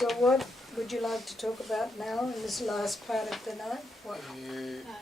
So what would you like to talk about now in this last part of the night? What, Uh,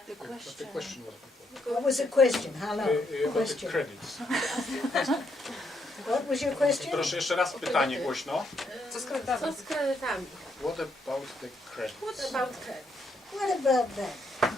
the what the question. question was before. what was the question? Hello, Uh, uh, about the question. credits. What was your question? Proszę jeszcze raz pytanie głośno. Co z kredytami? Co z kredytami? What about the credits? What about credit? What about that?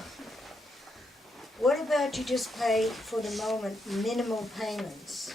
What about you just pay for the moment minimal payments?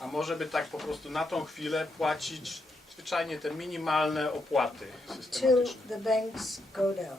A może by tak po prostu na tą chwilę płacić zwyczajnie te minimalne opłaty till systematyczne. the banks go down.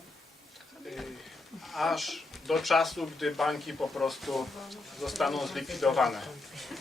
Aż do czasu, gdy banki po prostu zostaną zlikwidowane.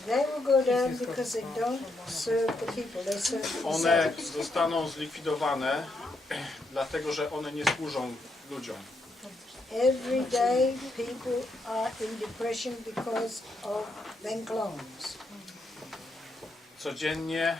They will go down because they don't serve the people, they serve One themselves. zostaną zlikwidowane, dlatego że one nie służą ludziom. Every day people are in depression because of bank loans. Codziennie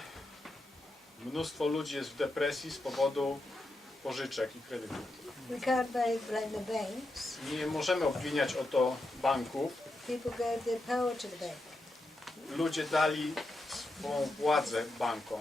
mnóstwo ludzi jest w depresji z powodu pożyczek i kredytów. We can't blame blame the banks. Nie możemy obwiniać o to banków. People gave their power to the bank. Ludzie dali swą władzę bankom.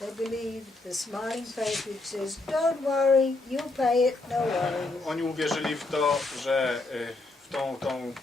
They believe the smiling face which says, don't worry, you pay it, no worries. Oni uwierzyli w to, że y, w tą, tą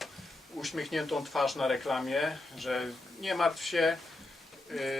uśmiechniętą twarz na reklamie, że nie martw się,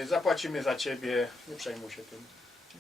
y, zapłacimy za ciebie, nie przejmuj się tym.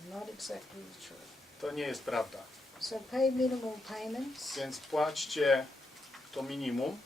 Not exactly truth. To nie jest prawda. So pay minimal payments Więc płaćcie to minimum,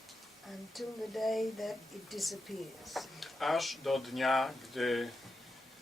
until the day that it disappears. aż do dnia, gdy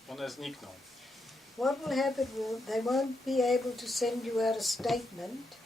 one znikną. What will happen will they won't be able to send you out a statement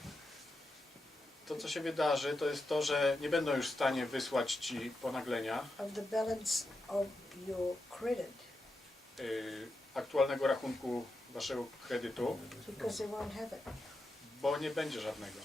To, co się wydarzy, to jest to, że nie będą już w stanie wysłać ci ponaglenia of the balance of your credit y, aktualnego rachunku waszego kredytu, because they won't have it. bo nie będzie żadnego.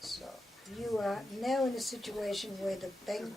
So you are now in a situation where the bank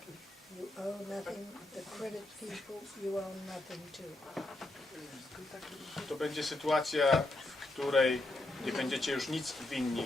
you owe nothing, the credit people you owe nothing to. To będzie sytuacja, w której nie będziecie już nic winni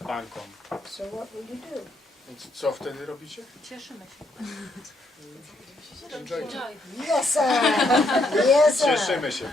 bankom. So what will you do? Więc co wtedy robicie? Cieszymy się. Yes, sir. Yes, sir. Cieszymy się.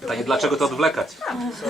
Pytanie, dlaczego to odwlekać? So,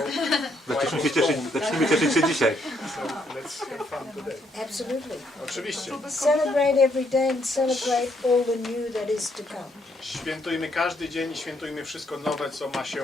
Zacznijmy się cieszyć, zacznijmy cieszyć się dzisiaj. so let's have fun today. Absolutely. Oczywiście. Celebrate every day and celebrate all the new that is to come. Świętujmy każdy dzień i świętujmy wszystko nowe, co ma się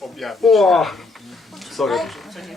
objawić. Sorry.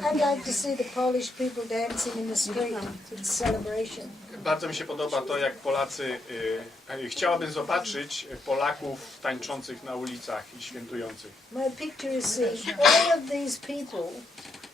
I'd like to see the Polish people dancing in the street. It's celebration. Bardzo mi się podoba to, jak Polacy. Y, y, chciałabym zobaczyć Polaków tańczących na ulicach i świętujących. My picture is all of these people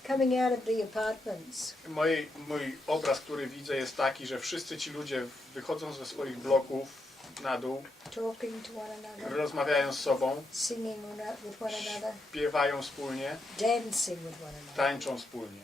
coming out of the apartments, Mój, mój obraz, który widzę, jest taki, że wszyscy ci ludzie wychodzą ze swoich bloków na dół, talking to one another, rozmawiają z sobą, singing one- with one another, śpiewają wspólnie, dancing with one another. tańczą wspólnie.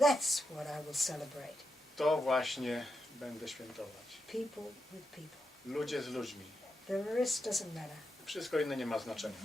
That's what I will celebrate. To właśnie będę świętować. People with people. Ludzie z ludźmi. The rest doesn't matter. Wszystko inne nie ma znaczenia.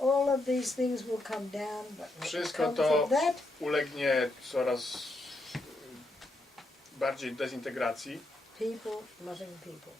All of these things will come down, but what Wszystko to- that Ulegnie coraz y, bardziej dezintegracji. people loving people.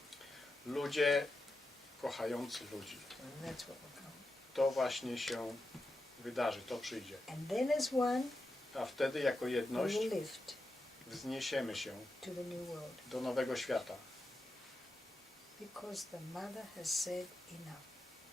Ludzie kochający ludzi. To właśnie się wydarzy, to przyjdzie. A wtedy jako jedność wzniesiemy się do nowego świata.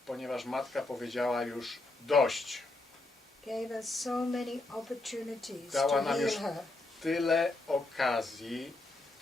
Ponieważ matka powiedziała już dość. Dała nam już. Tyle okazji,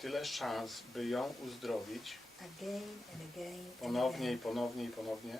tyle szans, by ją uzdrowić Again and again and ponownie i again. ponownie i ponownie.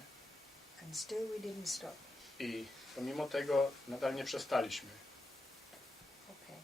And still we didn't stop. I pomimo tego nadal nie przestaliśmy. Okay.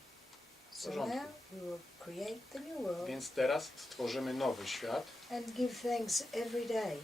So porządku. now we will create the new world Więc teraz stworzymy nowy świat and give thanks every day.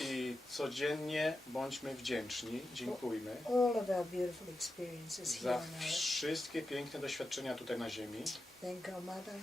i codziennie bądźmy wdzięczni, dziękujmy All of our beautiful experiences here za on earth. wszystkie piękne doświadczenia tutaj na ziemi. Thank our mother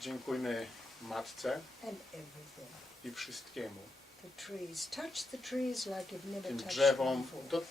Dziękujmy matce and everything. i wszystkiemu. The trees. Touch the trees like you've never Tym touched drzewom. before.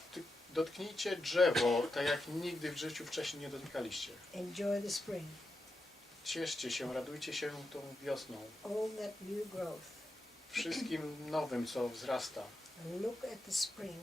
Dotknijcie drzewo, tak jak nigdy w życiu wcześniej nie dotykaliście. Enjoy the spring. Cieszcie się, radujcie się tą wiosną. All that new growth. Wszystkim nowym, co wzrasta. And look at the spring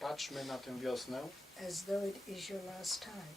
Patrzmy na tę wiosnę as though it is your last time.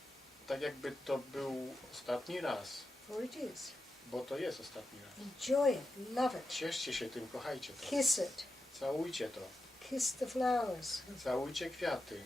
Tak jakby to był ostatni raz, For it is. Bo to jest ostatni raz. Enjoy it, love it, Cieszcie się tym, kochajcie to. kiss it, Całujcie to. kiss the flowers, Całujcie kwiaty.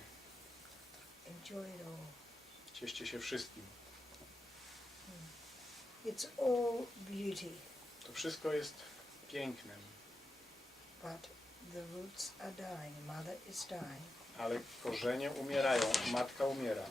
enjoy it all. Cieszcie się wszystkim. It's all beauty, To wszystko jest pięknem, but the roots are dying, mother is dying. Ale korzenie umierają, matka umiera.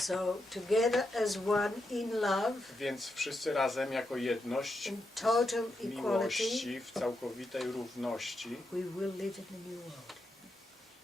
So together as one in love, Więc wszyscy razem jako jedność in total w miłości, w całkowitej równości we will live in the new world.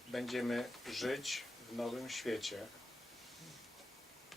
będziemy żyć w nowym świecie.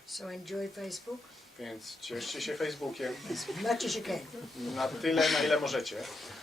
So enjoy Facebook Więc cieszcie się Facebookiem na tyle, na ile możecie.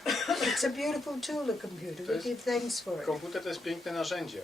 It's a beautiful tool, the computer. We Yes. give thanks for it. Komputer to jest piękne narzędzie.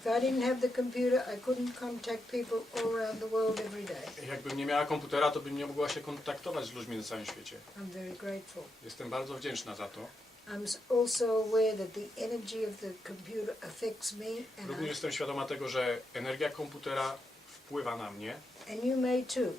If I didn't have the computer, I couldn't contact people all around the world every day. Jakbym nie miała komputera, to bym nie mogła się kontaktować z ludźmi na całym świecie. I'm very grateful. Jestem bardzo wdzięczna za to. I'm s- also aware that the energy of the computer affects me, and, Również I, jestem świadoma tego, że energia komputera wpływa na mnie and you may too.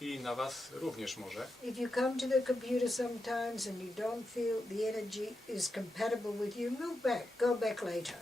i na Was również może. If you come to the computer sometimes and you don't feel the energy is compatible with you, move back, go back later.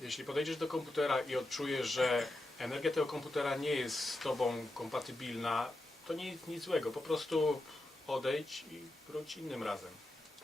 Jeśli podejdziesz do komputera i odczujesz, że energia tego komputera nie jest z Tobą kompatybilna, to nie jest nic złego. Po prostu odejdź i wróć innym razem.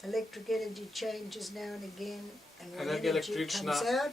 Electric energy changes now and again, and when Energia energy elektryczna- comes out,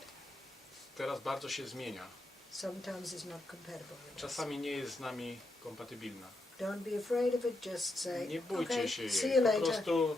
Teraz bardzo się zmienia. sometimes it's not compatible with us. Czasami nie jest z nami kompatybilna. Don't be afraid of it, just say, Nie bójcie okay, się see jej. Po later. prostu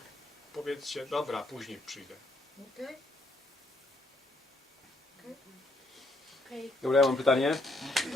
powiedzcie, dobra, później przyjdę. Okay? Okej. Dobra, ja mam pytanie.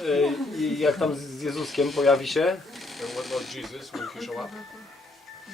Y, I jak tam z Jezuskiem pojawi się? And What about Jesus? Will he show up?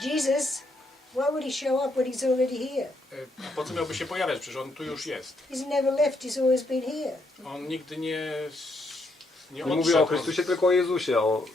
Jesus, why would he show up when he's already here? E, A po co miałby się pojawiać? Przecież on tu już jest. He's never left, he's always been here. On nigdy nie, nie Nie odszedł. mówię o Chrystusie, tylko o Jezusie. O,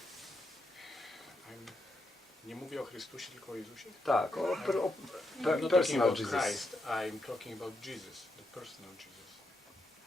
Nie mówię o Chrystusie, tylko o Jezusie. tak, o, per, o I'm per, not personal talking about Jesus. Christ, I'm talking about Jesus, the personal Jesus.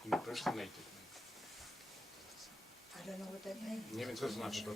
Impersonated me. I don't know what that means. Nie wiem, co to znaczy. To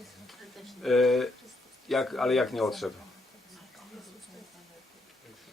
Y, jak, ale jak nie odszedł?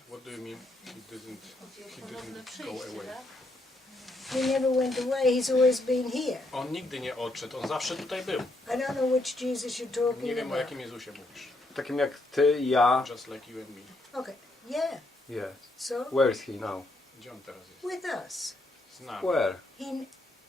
What do you mean? He didn't, he didn't go away. tak? He never went away, he's always been here. On nigdy nie odszedł, on zawsze tutaj był. I don't know which Jesus you're talking Nie wiem, o about. jakim Jezusie mówisz. Takim jak ty i ja. Just like you and me. Okay, yeah. Yes. So, Where is he now? Gdzie on teraz jest? with us. Z nami. Where? He,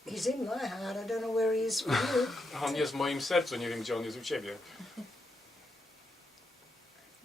he's in my heart, I don't know where he is for you. On jest w moim sercu, nie wiem, gdzie on jest u Ciebie.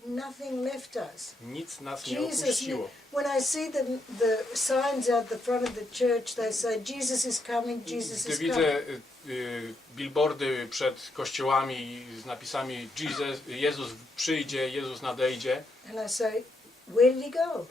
Nothing left us. Nic nas nie Jesus, opuściło. when I see the, the signs out the front of the church, they say, Jesus is coming, Jesus Gdy is widzę coming. y, y, billboardy przed kościołami z napisami Jesus, Jezus przyjdzie, Jezus nadejdzie, And I say, where did he go?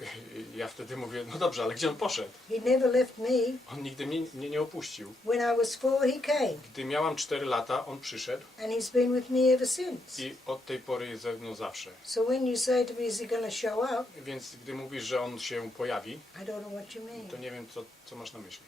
ja wtedy mówię, no dobrze, ale gdzie on poszedł? He never left me. On nigdy mnie, mnie nie opuścił. When I was four, he came. Gdy miałam 4 lata, on przyszedł And he's been with me ever since. i od tej pory jest ze mną zawsze. So when you say to me, is he going to show up? Więc gdy mówisz, że on się pojawi, I don't know what you mean. to nie wiem, co, co masz na myśli.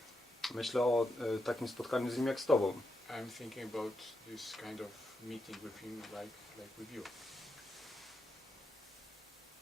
Myślę o y, takim spotkaniu z nim jak z tobą. I'm thinking about this kind of meeting with him like, like with you.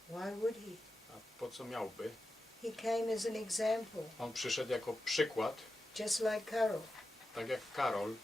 Why would he? A po co miałby? He came as an example, On przyszedł jako przykład, just like Carol, tak jak Karol,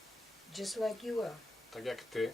just like you are, tak jak ty,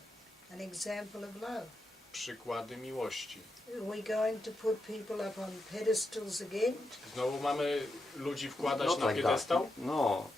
an example of love. przykłady miłości. Are we going to put people up on pedestals again? Znowu mamy ludzi wkładać Not na like that. piedestał? No,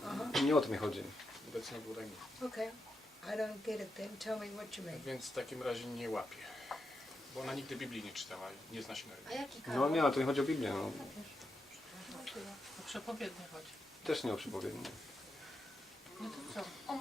nie o to mi chodzi. What I mean. Okay, I don't get it then. Tell me what you mean. Więc w takim razie nie łapie. Bo ona nigdy Biblii nie czytała i nie zna się na A No nie, ale to nie chodzi o Biblię. No. O przepowiednie chodzi. Też nie o przypowiednie. No to co? O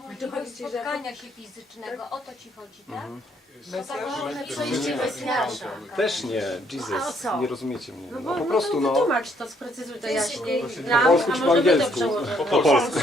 spotkania się fizycznego, o to ci chodzi, tak? Mhm. Przyjście jest- Mesjasza. Też nie, A o Jesus, co? nie rozumiecie mnie. No No, bo po no prostu to no, wytłumacz to, sprecyzuj to jaśniej Po nam, polsku a czy może po my to angielsku? przełożymy. Po polsku.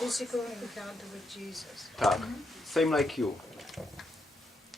Physical encounter with Jesus. tak, same like you.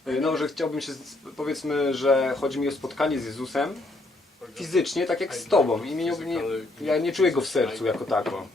Y, No, że chciałbym się, powiedzmy, że chodzi mi o spotkanie z Jezusem fizycznie, tak jak z tobą. I mnie nie, ja nie czuję go w sercu jako tako.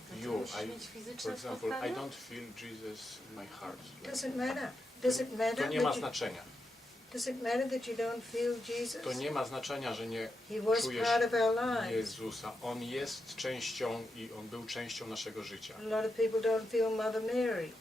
To nie ma znaczenia. To nie ma znaczenia, że nie czujesz. Jezusa. On jest częścią i On był częścią naszego życia.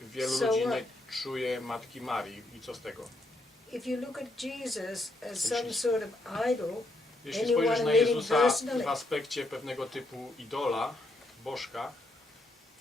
Wielu ludzi nie czuje Matki Marii i co z tego? If you look at Jesus as Jeśli- some sort of idol, Jeśli And you spojrzysz na meet him Jezusa personally. w aspekcie pewnego typu idola, bożka,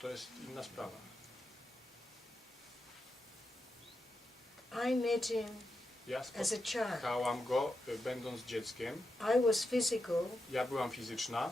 to jest inna sprawa. I met him Ja as a child. spotkałam go y, będąc dzieckiem. I was physical, Ja byłam fizyczna.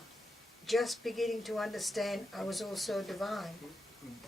just beginning to understand I was also divine.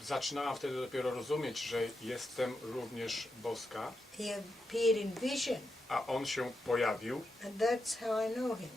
Zaczynałam wtedy dopiero rozumieć, że jestem również boska, He appeared in vision, a on się pojawił and that's how I know him.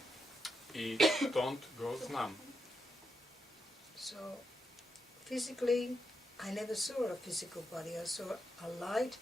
i stąd go znam. So, physically, I never saw a physical body. I saw a light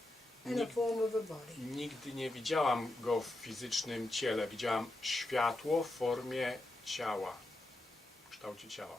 and a form of a body. Nigdy nie widziałam go w fizycznym ciele. Widziałam światło w formie ciała, w kształcie ciała.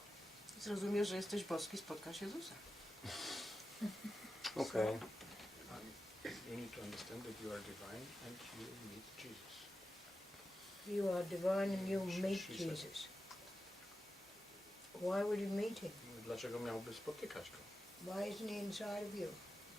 Zrozumiesz, że jesteś boski, spotkasz Jezusa. Okej. You need to understand that you are divine and you meet Jesus. You are divine and you meet. Jesus. Why would you meet him? Dlaczego miałby spotykać go? Why isn't he inside of you?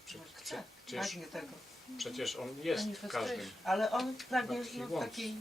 Prze- Chce, Przecież, pragnie tego. przecież on jest w każdym. Ale on pragnie But he no, wants. takiej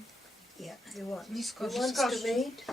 Yeah, he wants. To bliskości. meet.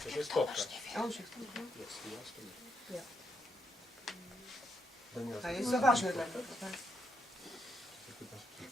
Chce się spotkać. On się chce. Yes, he wants to meet. To jest za ważne dla niego. Tak?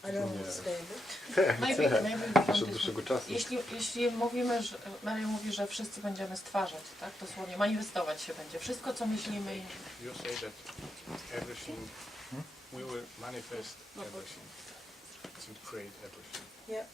I don't understand it. Maybe, maybe we Jeszcze can od dłuższego dis- czasu. jeśli, jeśli mówimy, że Maria mówi, że wszyscy będziemy stwarzać, tak? Dosłownie manifestować się będzie. Wszystko, co myślimy i You say that everything, we will manifest everything. To create everything. Yeah.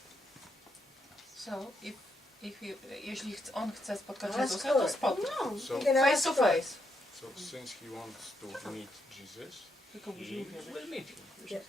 So, if, if you, jeśli on chce spotkać Ask Jezusa, to spotka. So, You can Face to face. So since he wants to meet Jesus, he will meet him.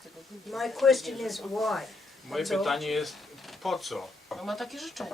My question is why? Moje Co? pytanie jest, po co? Bo ma takie życzenie.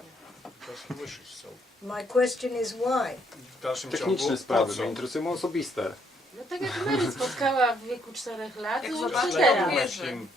Because he wishes so. My question is why? W dalszym ciągu, Techniczne po sprawy, co? mnie interesują osobiste. No tak jak Mary spotkała w wieku 4 lat, Jak zobaczy, Just zobaczy like teraz. him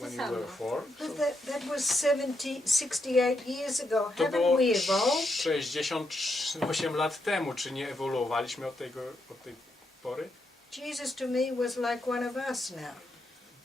when you were four, But that, that was 70, 68 years ago. to Haven't było we evolved? 68 lat temu. Czy nie ewoluowaliśmy od, tego, od tej pory? Jesus to me was like one of us now.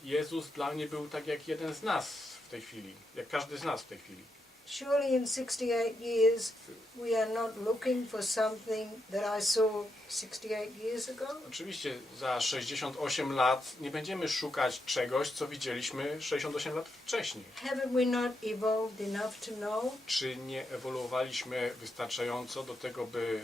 Jezus dla mnie był tak jak jeden z nas w tej chwili, jak każdy z nas w tej chwili. Surely in 68 years we are not looking for something that I saw 68 years ago. Oczywiście za 68 lat nie będziemy szukać czegoś, co widzieliśmy 68 lat wcześniej. Haven't we not evolved enough to know? Czy nie ewoluowaliśmy wystarczająco do tego, by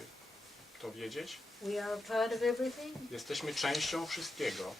to wiedzieć? We are part of everything. Jesteśmy częścią wszystkiego.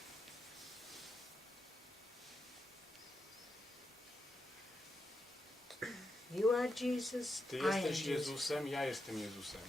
You are Jesus, Ty I am jesteś Jesus. Jezusem, ja jestem Jezusem.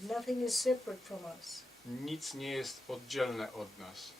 Nothing is separate from us. Nic nie jest oddzielne od nas.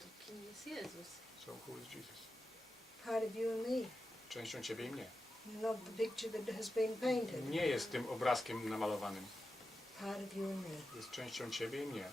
To kim jest Jezus? So who is Jesus? Part of you and me. Częścią Ciebie i mnie. Not the picture that has been painted. Nie jest tym obrazkiem namalowanym. Part of you and me. Jest częścią Ciebie i mnie.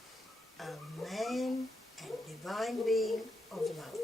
A man and divine being of love.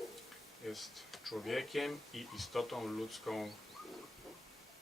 Jest człowiekiem i istotą ludzką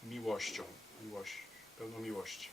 miłością. Miłość, pełną miłości.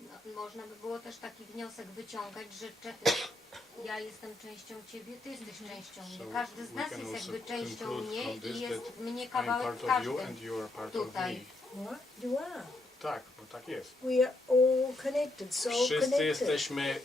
No, można by było też taki wniosek wyciągać, że cze- ja jestem częścią ciebie, ty jesteś częścią mnie. Każdy z we nas can jest also jakby częścią conclude mnie from this i jest that mnie kawałek part w of you każdym. and you are part of tutaj. me. What? You are. Tak, bo tak jest. We are all connected, so Wszyscy connected. jesteśmy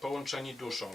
połączeni duszą.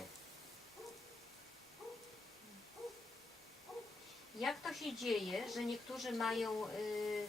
Jak to się dzieje, że niektórzy mają, y,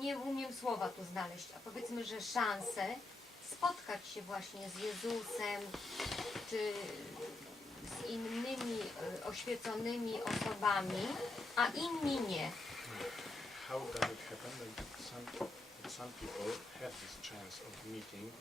nie umiem słowa tu znaleźć, a powiedzmy, że szansę spotkać się właśnie z Jezusem, czy z innymi y, oświeconymi osobami, a inni nie. How does it happen that some, that some people have this chance of meeting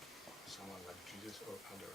someone like Jesus or other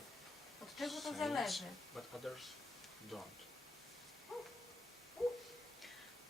Od czego to saints, zależy? but others don't?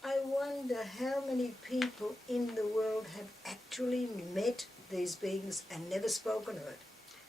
I wonder how many people in the world have actually met these beings and never spoken of it.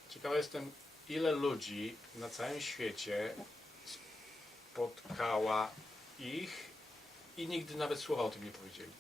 Ciekawy jestem, ile ludzi na całym świecie spotkała ich i nigdy nawet słowa o tym nie powiedzieli.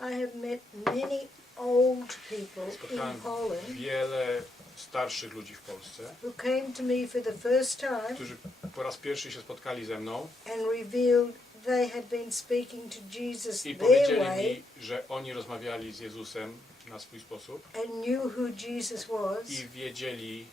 I have met many old people in Spotkałem Poland wiele starszych ludzi w Polsce, who came to me for the first time którzy po raz pierwszy się spotkali ze mną and revealed they had been speaking to Jesus i their powiedzieli way mi, że oni rozmawiali z Jezusem na swój sposób and knew who Jesus was i wiedzieli,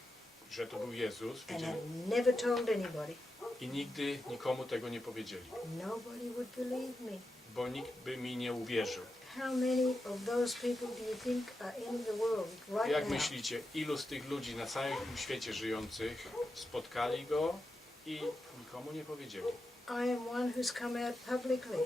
że to był Jezus and wiedzieli, had never told anybody. i nigdy nikomu tego nie powiedzieli, Nobody would believe me. bo nikt by mi nie uwierzył. How many of those people do you think are in the world right Jak now? myślicie, ilu z tych ludzi na całym świecie żyjących spotkali go i nikomu nie powiedzieli? I am one who's come out publicly.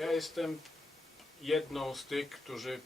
Ja jestem jedną z tych, którzy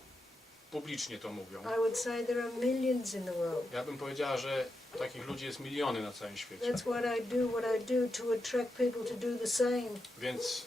publicznie to mówią. I would say there are millions in the world. Ja bym powiedziała, że takich ludzi jest miliony na całym świecie. That's what I do, what I do to attract people to do the same. Więc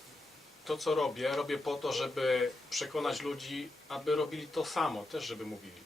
to, co robię, robię po to, żeby przekonać ludzi, aby robili to samo, też żeby mówili.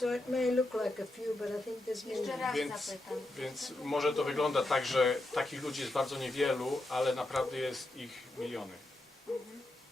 So it may look like a few, but I think there's Jeszcze raz Więc- zapytam. Więc może to wygląda tak, że takich ludzi jest bardzo niewielu, ale naprawdę jest ich miliony.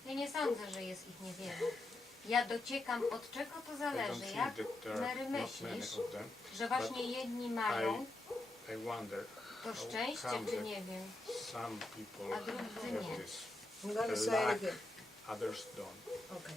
Ja nie sądzę, że jest ich niewiele. Ja dociekam, od czego to I don't zależy. think Jak that there Mary are not many myślisz, of them. że właśnie jedni mają I wonder, to szczęście, czy nie wiem. some people A drudzy have nie. this, I'm going to say lack. it again. others don't. Okay.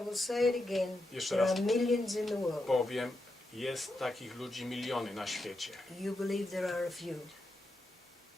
I will say it again. Jeszcze There raz. are millions in the world. Powiem, jest takich ludzi miliony na świecie. You believe there are a few.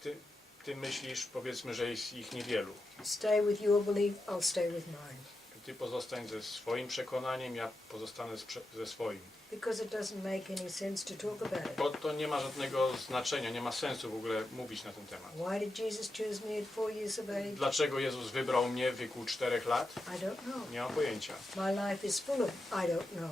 Ty, ty myślisz, powiedzmy, że jest ich niewielu. Stay with your belief, I'll stay with mine. Ty pozostań ze swoim przekonaniem, ja pozostanę z prze- ze swoim. Because it doesn't make any sense to talk about it. Bo to nie ma żadnego znaczenia, nie ma sensu w ogóle mówić na ten temat. Why did Jesus choose me at four years of age? Dlaczego Jezus wybrał mnie w wieku czterech lat? I don't know. Nie mam pojęcia. My life is full of I don't know.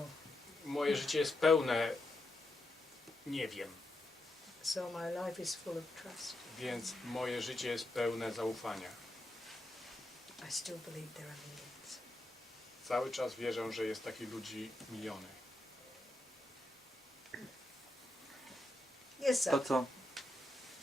Moje życie jest pełne nie wiem, So my life is full of trust. więc moje życie jest pełne zaufania. I still believe there are millions. Cały czas wierzę, że jest takich ludzi miliony. Sir. To, co,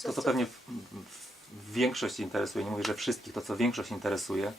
to, co pewnie w, w, w większość interesuje, nie mówię, że wszystkich, to co większość interesuje,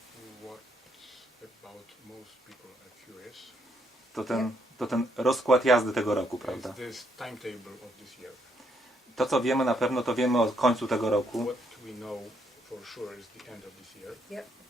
to ten, to ten rozkład jazdy tego roku, prawda? To, co wiemy na pewno, to wiemy o końcu tego roku. Yep.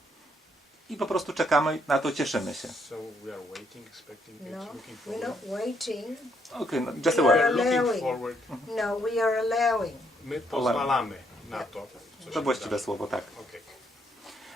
I po prostu czekamy na to, cieszymy się. So we are waiting, expecting it, No, looking we're forward. not waiting. Okej, no, just a We word. are Looking allowing. forward. No, we are allowing. My pozwalamy na to, co To się właściwe wydarzy. słowo, tak. Okej,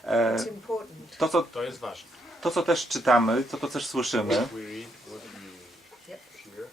E, It's important. to, co, to jest ważne. to, co też czytamy, to, to też słyszymy, What we read, what we Yep. hear,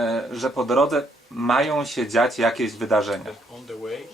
e, że po drodze mają się dziać jakieś wydarzenia. that on the way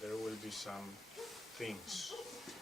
there will be some things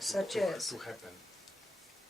Such as. to happen.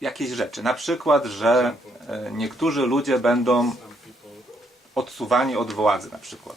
Jakieś rzeczy. Na przykład, że e, niektórzy ludzie będą odsuwani od władzy na przykład.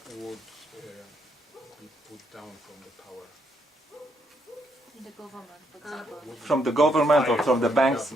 from the government, or from the banks.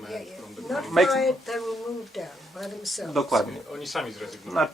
Dokładnie. Oni sami zrezygnują.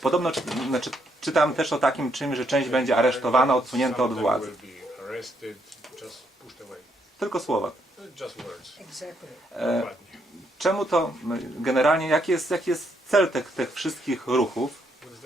Podobno czy, znaczy, czytam też o takim czymś, że część będzie aresztowana, odsunięta od władzy. Tylko słowa. E, czemu to generalnie, jaki jest, jaki jest cel tych, tych wszystkich ruchów,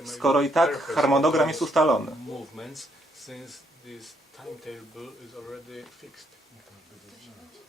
skoro i tak harmonogram jest ustalony? Movements, since this timetable is already fixed.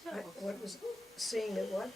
I, what was seeing that what?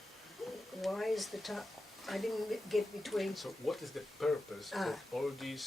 Why is the time? I didn't get between. So what is the purpose Ah. of all these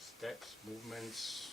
steps, movements,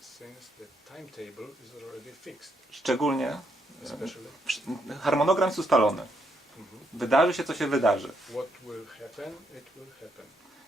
since the timetable is already fixed, Szczególnie harmonogram jest ustalony. Wydarzy się, co się wydarzy.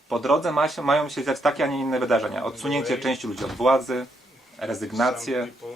Po drodze ma się, mają się dziać takie, a nie inne wydarzenia. Odsunięcie części ludzi od władzy, rezygnacje uh,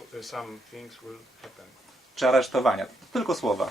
czy aresztowania. Tylko słowa.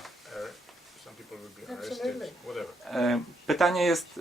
Whatever. E, Pytanie jest,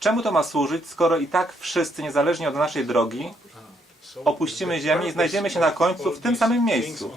czemu to ma służyć, skoro i tak wszyscy, niezależnie od naszej drogi, opuścimy ziemię i znajdziemy się na końcu w tym samym miejscu.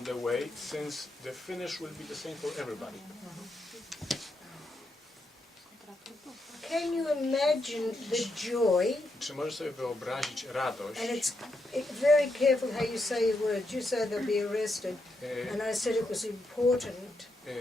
Can you imagine the joy? Czy możesz sobie wyobrazić radość? And it's it, very careful how you say your words. You say they'll be arrested, e, and I said it was important. e,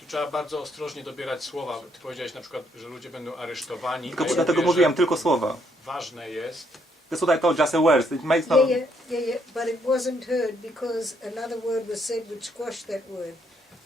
Tu trzeba bardzo ostrożnie dobierać słowa. Ty powiedziałeś na przykład, że ludzie będą aresztowani. Tylko ja dlatego mówię, mówiłem że tylko słowa. Ważne jest, That's what I told just a words. It makes no... Yeah, yeah, yeah, yeah. But it wasn't heard because another word was said which squashed that word.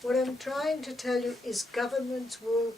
What I'm trying to tell you is governments will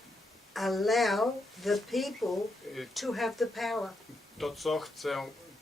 allow the people y, to have the power. to co chcę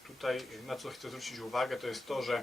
tutaj, na co chcę zwrócić uwagę, to jest to, że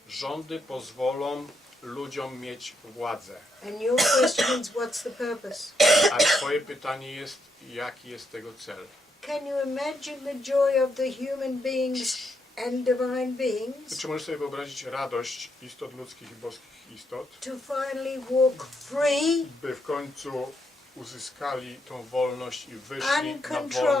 rządy pozwolą ludziom mieć władzę. And your question is, what's the purpose? A twoje pytanie jest, jaki jest tego cel? Can you imagine the joy of the human beings and divine beings Czy możesz sobie wyobrazić radość istot ludzkich i boskich istot, to finally walk free, by w końcu uzyskali tą wolność i wyszli na Uncontrolled.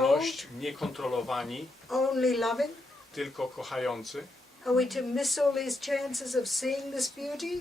wolność, niekontrolowani, only loving? tylko kochający? Are we to miss all these chances of seeing this beauty?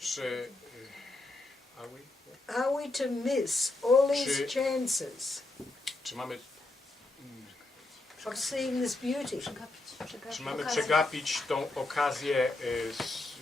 Czy... y, Are we? Are we to miss all these Czy- chances Czy mamy, this beauty? czy mamy przegapić tą okazję y, z,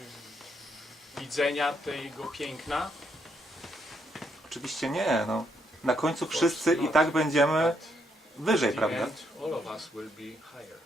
widzenia tego piękna? Oczywiście nie, no. Na końcu wszyscy i tak będziemy wyżej, the prawda? end, all of us will be higher.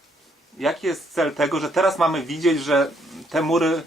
Jaki jest cel tego, że teraz mamy widzieć, że te mury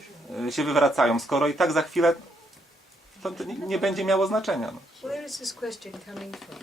y, się wywracają, skoro i tak za chwilę to to nie, nie będzie miało znaczenia. No. Where is this question coming from?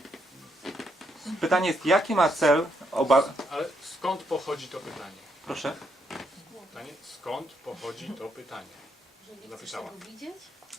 Pytanie jest, jaki ma cel oba... Ale skąd pochodzi to pytanie? Proszę? Pytanie, skąd pochodzi to pytanie? Zapytała.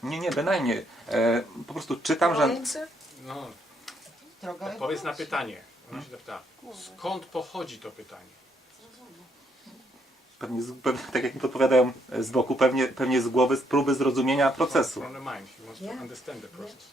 Nie, nie, bynajmniej. E, po prostu czytam, że? No, odpowiedz na pytanie. Ona się zapytała, skąd pochodzi to pytanie? pewnie, z, pewnie tak jak mi podpowiadają e, z boku, pewnie, pewnie z głowy, z próby zrozumienia procesu. From the mind. He wants Yeah. to understand the process.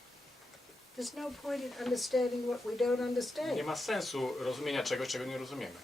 There's no point in understanding what we don't Nie understand. ma sensu rozumienia czegoś, czego nie rozumiemy.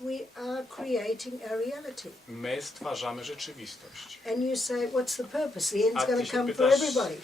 We are creating a reality. My stwarzamy rzeczywistość. And you say, what's the purpose? The end's A going ty to się come for pytasz- everybody.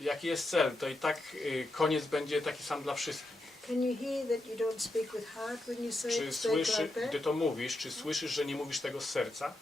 Jaki jest cel? To i tak y, koniec będzie taki sam dla wszystkich. Can you hear that you don't speak with heart when you say Czy it słyszy, like that? gdy to mówisz, czy słyszysz, że nie mówisz tego z serca?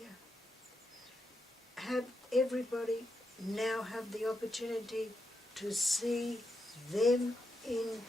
Yeah. Have everybody now have the opportunity to see them in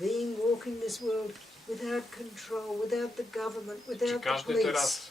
being walking this world without control, without the government, Czy without the każdy police. teraz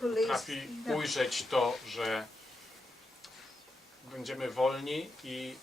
police. potrafi ujrzeć to, że będziemy wolni i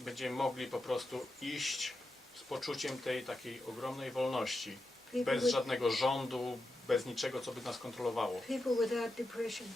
będziemy mogli po prostu iść z poczuciem tej takiej ogromnej wolności, People, bez with, żadnego rządu, bez niczego, co by nas kontrolowało. people without depression,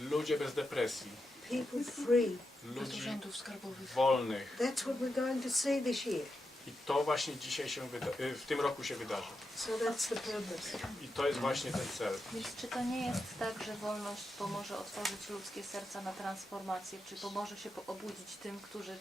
Ludzie bez depresji, people free. Bez ludzi urzędów skarbowych. wolnych. That's what we're going to see this year. I to właśnie dzisiaj się wyda- y, w tym roku się wydarzy. So that's the purpose. I to jest właśnie ten cel. Więc czy to nie jest tak, że wolność pomoże otworzyć ludzkie serca na transformację, czy pomoże się po- obudzić tym, którzy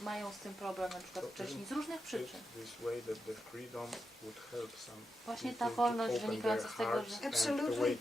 mają z tym problem na przykład wcześniej, z różnych przyczyn. This way that the freedom would help some Właśnie ta wolność wynikająca z tego, że Absolutely.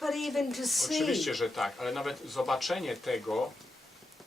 Awaken. But even to Oczywiście, że tak, ale nawet zobaczenie tego,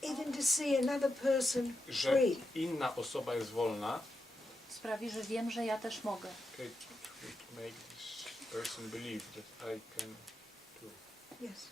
even to see another person że free, inna osoba jest wolna, sprawi, że wiem, że ja też mogę. it would make this person believe that I can too. yes.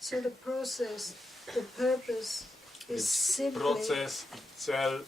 So the process, the purpose is Więc simply proces i cel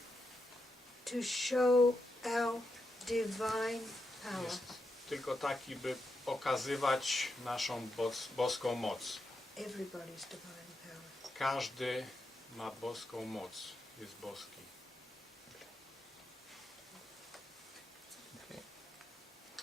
to show our divine power. jest tylko taki, by okazywać naszą bos boską moc. Każdy ma boską moc, jest boski.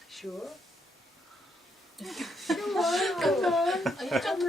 Sure?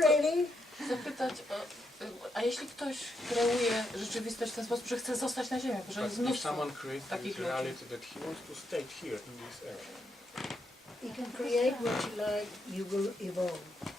Ready. zapytać, o, a jeśli ktoś kreuje rzeczywistość w ten sposób, że chce zostać na ziemi, że But jest if mnóstwo takich ludzi. You can create what you like, you will evolve.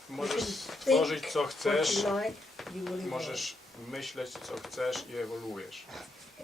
możesz think stworzyć co What chcesz, you like, you will evolve. możesz myśleć, co chcesz i ewoluujesz.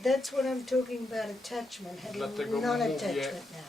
That's what I'm talking about attachment, having Dlatego non-attachment now.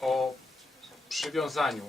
O przywiązaniu.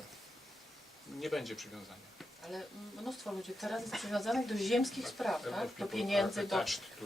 Nie będzie przywiązania. Ale mnóstwo ludzi teraz jest przywiązanych do ziemskich spraw, tak? Do pieniędzy, do... attached to...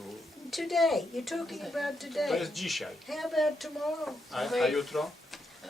Today, you're talking about To today. jest dzisiaj. How about tomorrow? A, a jutro?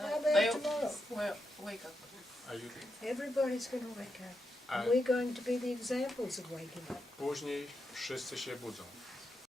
How about Dają- tomorrow? Well, wake up. A jutro? Everybody's going to wake up. A We're going to be the examples of waking up. później wszyscy się budzą.